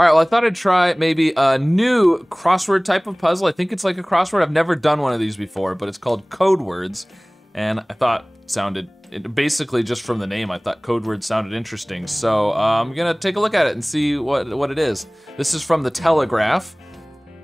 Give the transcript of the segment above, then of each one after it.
All right, well, I thought I'd try maybe a new crossword type of puzzle. I think it's like a crossword. I've never done one of these before, but it's called Code Words. And I thought sounded, it, basically just from the name, I thought Code Words sounded interesting. So uh, I'm gonna take a look at it and see what, what it is. This is from the Telegraph.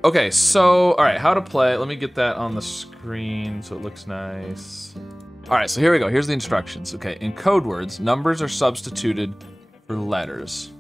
Okay, so, all right, how to play. Let me get that on the screen so it looks nice. All right, so here we go. Here's the instructions. Okay, in code words, numbers are substituted for letters.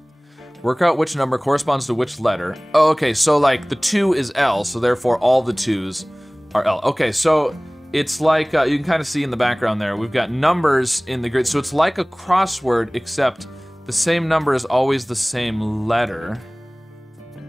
Work out which number corresponds to which letter. Oh, okay, so like the two is L, so therefore all the twos are L. Okay, so it's like, uh, you can kind of see in the background there, we've got numbers in the grid. So it's like a crossword, except the same number is always the same letter.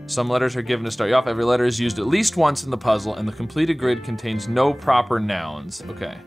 Some letters are given to start you off. Every letter is used at least once in the puzzle, and the completed grid contains no proper nouns. Okay.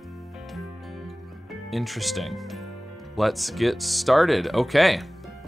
Interesting. Let's get started. Okay.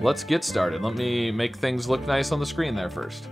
Let's get started. Let me make things look nice on the screen there first.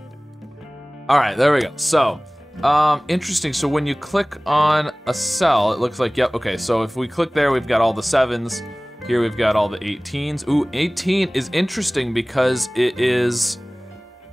All right, there we go. So, um, interesting. So when you click on a cell, it looks like, yep, okay. So if we click there, we've got all the sevens. Here we've got all the 18s. Ooh, 18 is interesting because it is,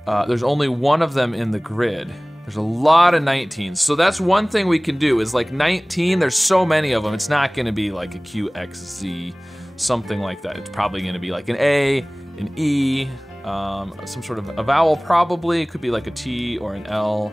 uh, there's only one of them in the grid. There's a lot of 19s. So that's one thing we can do is like 19, there's so many of them. It's not gonna be like a QXZ, something like that. It's probably gonna be like an A, an E, um, some sort of a vowel probably. It could be like a T or an L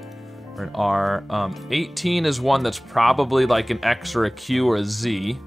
or an R. Um, 18 is one that's probably like an X or a Q or a Z.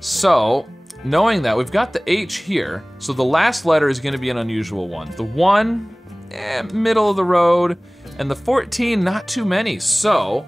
So, knowing that, we've got the H here. So the last letter is gonna be an unusual one. The one, eh, middle of the road. And the 14, not too many. So,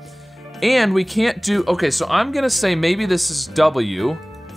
and we can't do, okay, so I'm gonna say maybe this is W.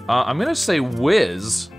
Uh, I'm gonna say whiz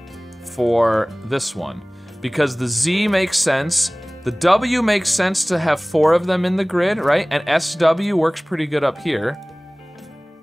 for this one because the Z makes sense. The W makes sense to have four of them in the grid, right? And SW works pretty good up here.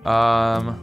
Um,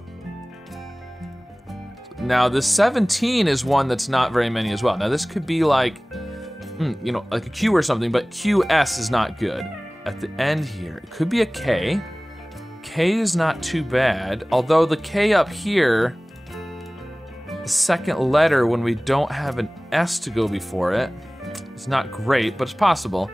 now the 17 is one that's not very many as well. Now this could be like, hmm, you know, like a Q or something, but QS is not good. At the end here, it could be a K. K is not too bad, although the K up here the second letter when we don't have an S to go before it. It's not great, but it's possible.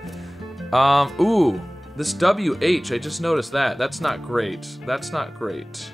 Um, ooh, this WH, I just noticed that. That's not great. That's not great.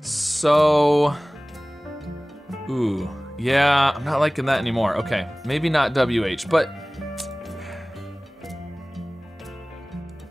So, ooh, yeah, I'm not liking that anymore. Okay, maybe not WH, but,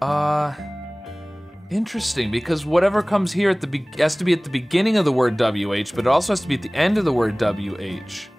uh, Interesting, because whatever comes here at the has to be at the beginning of the word WH, but it also has to be at the end of the word WH.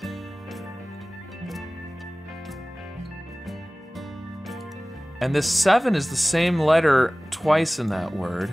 And this seven is the same letter twice in that word.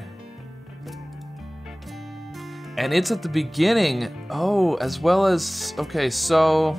And it's at the beginning, oh, as well as, okay, so,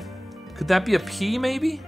could that be a P maybe?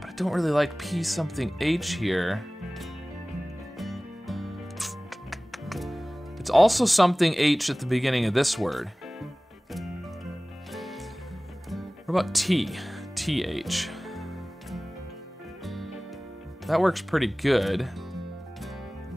But I don't really like P something H here. It's also something H at the beginning of this word. What about T? TH. That works pretty good.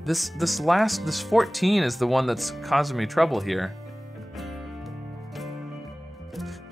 This this last this 14 is the one that's causing me trouble here.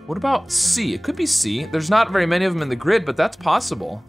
What about C? It could be C. There's not very many of them in the grid, but that's possible.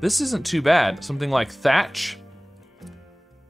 This isn't too bad. Something like Thatch.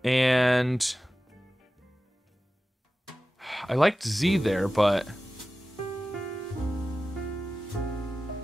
And I liked Z there, but...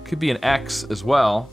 Could be an X as well.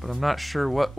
But I'm not sure what...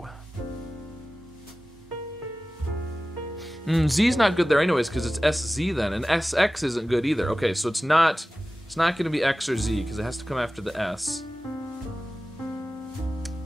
Mm, Z's not good there anyways, because it's SZ then, and SX isn't good either. Okay, so it's not... It's not going to be X or Z, because it has to come after the S.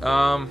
Um...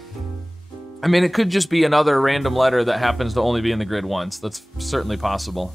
I mean, it could just be another random letter that happens to only be in the grid once. That's certainly possible.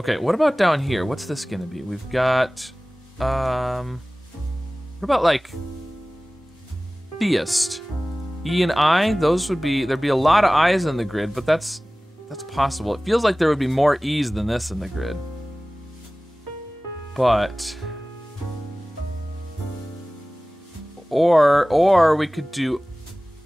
Okay, what about down here? What's this gonna be? We've got, um, what about like theist? E and I, those would be, there'd be a lot of I's in the grid, but that's, that's possible. It feels like there would be more E's than this in the grid. But, or, or we could do,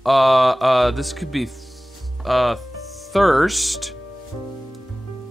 uh, uh, this could be, th uh, thirst.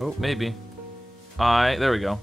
Oh, maybe. I, there we go.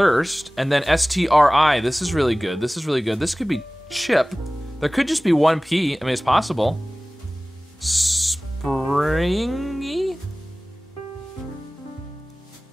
thirst, and then STRI. This is really good. This is really good. This could be chip. There could just be one P. I mean, it's possible. Springy?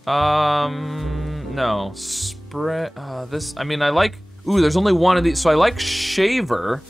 Um, no. Spray, uh, this, I mean, I like, ooh, there's only one of these. So I like Shaver.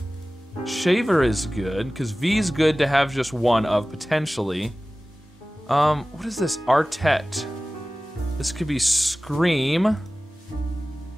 Shaver is good, because V is good to have just one of, potentially. Um, what is this? Artet. This could be Scream.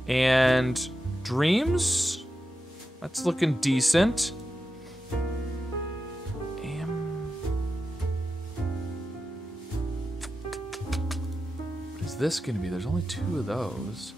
And Dreams? That's looking decent. What is this gonna be? There's only two of those.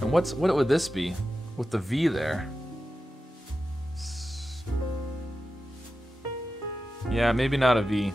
And what's what would this be with the V there? Yeah, maybe not a V.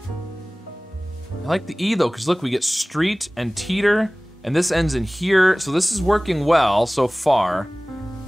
I like the E though, because look, we get street and teeter, and this ends in here, so this is working well so far.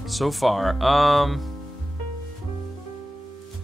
So far. Um,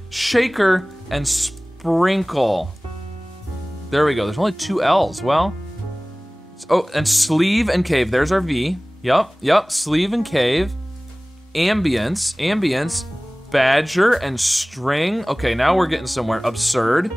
shaker and sprinkle. There we go. There's only two L's. Well, oh, and sleeve and cave. There's our V. Yup, yup. Sleeve and cave. Ambience, ambience, badger and string. Okay, now we're getting somewhere. Absurd.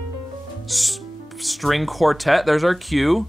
S string quartet. There's our cue.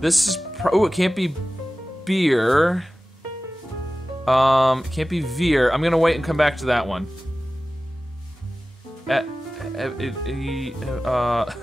This is oh, it can't be beer. Um, it can't be veer. I'm gonna wait and come back to that one. Uh, uh,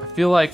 I feel like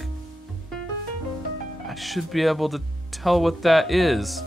I should be able to tell what that is.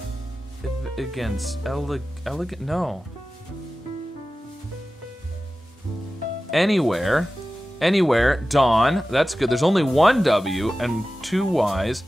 Against eleg elegant? No. Anywhere. Anywhere. Dawn. That's good. There's only one W and two Y's.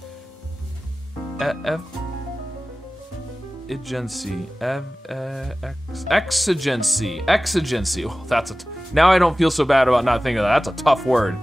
F. Uh, ex, exigency. Exigency. Oh, that's a. now I don't feel so bad about not thinking of that. That's a tough word.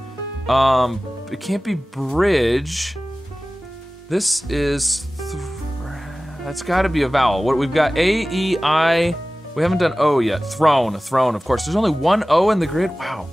Um, it can't be bridge. This is. that's got to be a vowel. What we've got A E I. We haven't done O yet. Throne. Throne. Of course. There's only one O in the grid. Wow.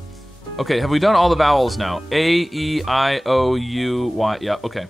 Okay. Have we done all the vowels now? A E I O U Y. Yeah. Okay.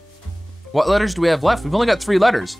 What letters do we have left? We've only got three letters.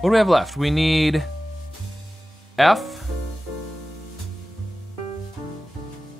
What do we have left? We need F,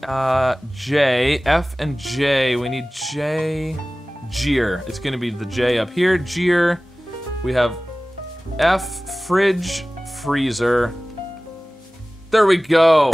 uh, J, F and J. We need J, Jeer. It's gonna be the J up here, Jeer. We have F, fridge, freezer. There we go.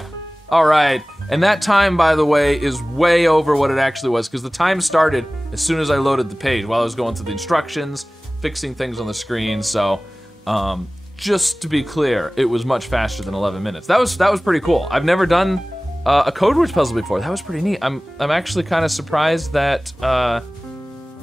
All right. And that time, by the way, is way over what it actually was because the time started as soon as I loaded the page while I was going through the instructions, fixing things on the screen. So, um, just to be clear, it was much faster than 11 minutes. That was that was pretty cool. I've never done uh, a code words puzzle before. That was pretty neat. I'm I'm actually kind of surprised that uh,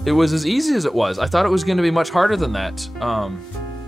it was as easy as it was. I thought it was going to be much harder than that. Um,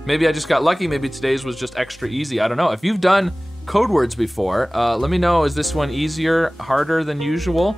maybe I just got lucky. Maybe today's was just extra easy. I don't know. If you've done code words before. Uh, let me know, is this one easier, harder than usual?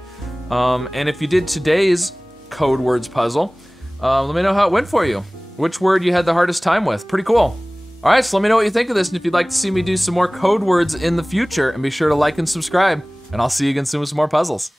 Um, and if you did today's code words puzzle, uh, let me know how it went for you. Which word you had the hardest time with. Pretty cool. All right, so let me know what you think of this, and if you'd like to see me do some more code words in the future, and be sure to like and subscribe, and I'll see you again soon with some more puzzles.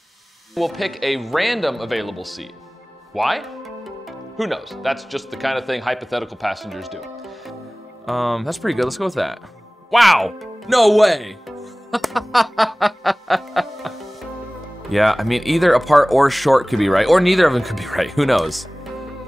We'll pick a random available seat. Why? Who knows? That's just the kind of thing hypothetical passengers do. Um, that's pretty good. Let's go with that. Wow! No way! yeah, I mean, either apart or short could be right, or neither of them could be right. Who knows?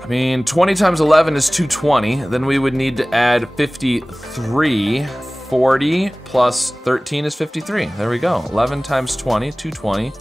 I mean, 20 times 11 is 220. Then we would need to add 53. 40 plus 13 is 53. There we go. 11 times 20, 220.